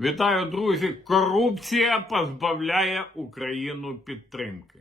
Вітаю, друзі! Корупція позбавляє Україну підтримки.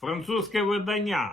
Французьке видання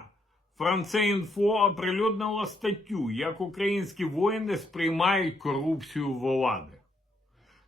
Франце-Інфо оприлюднило статтю, як українські воїни сприймають корупцію влади.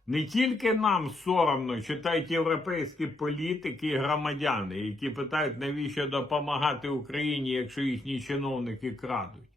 Не тільки нам соромно читають європейські політики і громадяни, які питають, навіщо допомагати Україні, якщо їхні чиновники крадуть.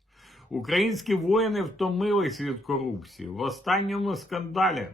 Українські воїни втомились від корупції. В останньому скандалі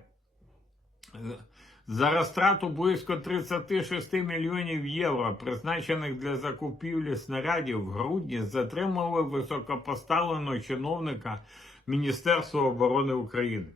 за розтрату близько 36 мільйонів євро, призначених для закупівлі снарядів, в грудні затримали високопоставленого чиновника Міністерства оборони України.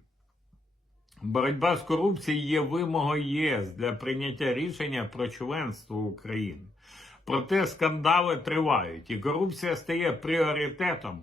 Боротьба з корупцією є вимогою єС для прийняття рішення про членство України. Проте скандали тривають, і корупція стає пріоритетом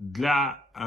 для е,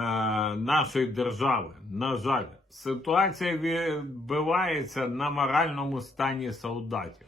нашої держави. На жаль, ситуація відбивається на моральному стані солдатів.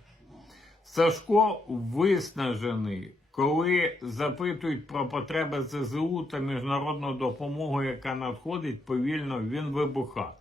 Сашко виснажений, коли запитують про потреби ЗСУ та міжнародну допомогу, яка надходить повільно, він вибуха.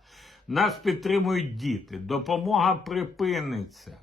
Нас підтримують діти, допомога припиниться.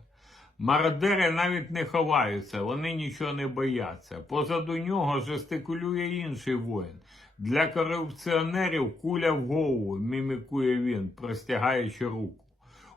Мародери навіть не ховаються, вони нічого не бояться. Позаду нього жестикулює інший воїн. Для корупціонерів куля в голову, мімікує він, простягаючи руку.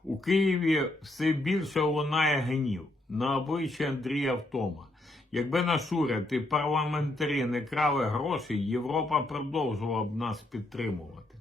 У Києві все більше лунає гнів. На обличчі Андрія втома. Якби наш уряд і парламентарі не крали гроші, Європа продовжувала б нас підтримувати.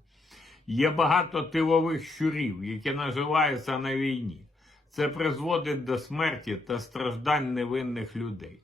Є багато тилових щурів, які наживаються на війні. Це призводить до смерті та страждань невинних людей.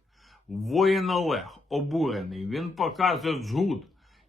Воїн Олег обурений. Він показує джгут,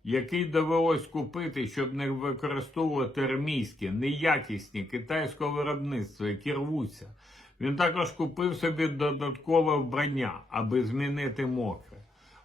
який довелось купити, щоб не використовувати армійські, неякісні китайського виробництва, які рвуться. Він також купив собі додаткове вбрання, аби змінити мокре.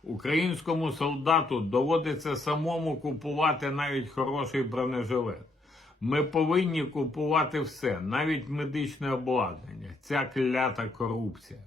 Українському солдату доводиться самому купувати навіть хороший бронежилет. Ми повинні купувати все, навіть медичне обладнання. Ця клята корупція.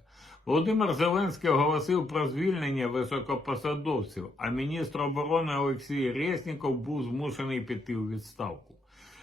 Володимир Зеленський оголосив про звільнення високопосадовців, а міністр оборони Олексій Резніков був змушений піти у відставку.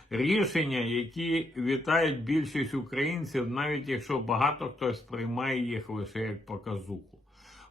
Рішення, які вітають більшість українців, навіть якщо багато хто сприймає їх лише як показуху.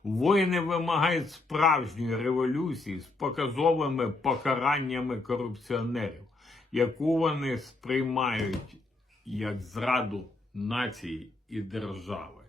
Воїни вимагають справжньої революції з показовими покараннями корупціонерів, яку вони сприймають як зраду нації і держави.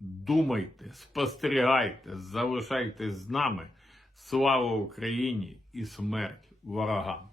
Думайте, спостерігайте, залишайтесь з нами. Слава Україні і смерть ворогам!